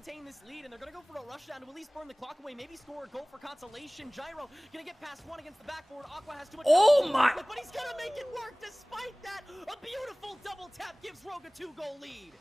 maintain this lead, and they're gonna go for a rush down to at least burn the clock away, maybe score a goal for consolation. Gyro gonna get past one against the backboard. Aqua has too much. Oh my- But he's gonna make it work despite that. A beautiful double tap gives Rogue a two-goal lead.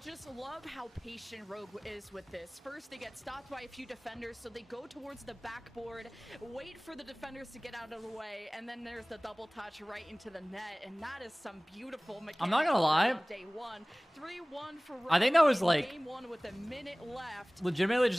I just love how patient Rogue is with this. First, they get stopped by a few defenders, so they go towards the backboard, wait for the defenders to get out of the way, and then there's the double touch right into the net, and that is some beautiful mechanics. I'm not gonna lie. Day one, three one for. Rogue I think that was, like, game one with a minute left. Legitimately, just